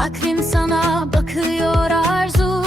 Takvim sana bakıyor arzu.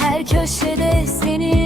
Her köşede seni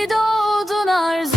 ki doğdun arzu.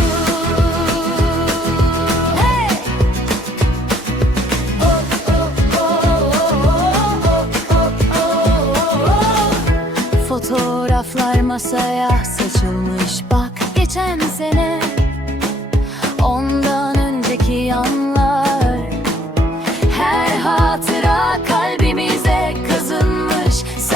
Fotoğraflar masaya saçılmış bak geçen sene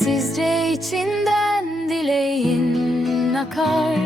Sessizce içinden dileğin akar?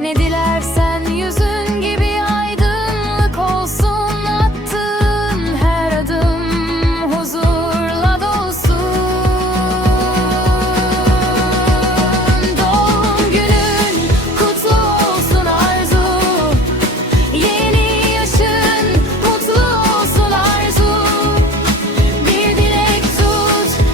Ne dilersen